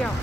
掉了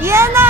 言え。